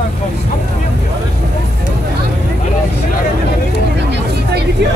oradan kalmış. Gidiyor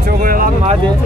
işte. Oyalanma hadi.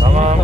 Tamam.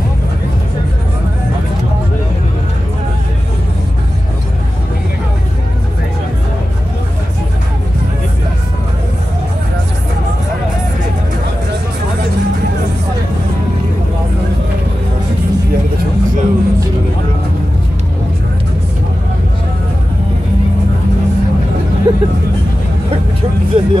çok güzel ya.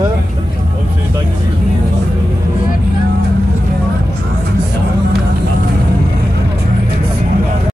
O şeyi takip ediyorum.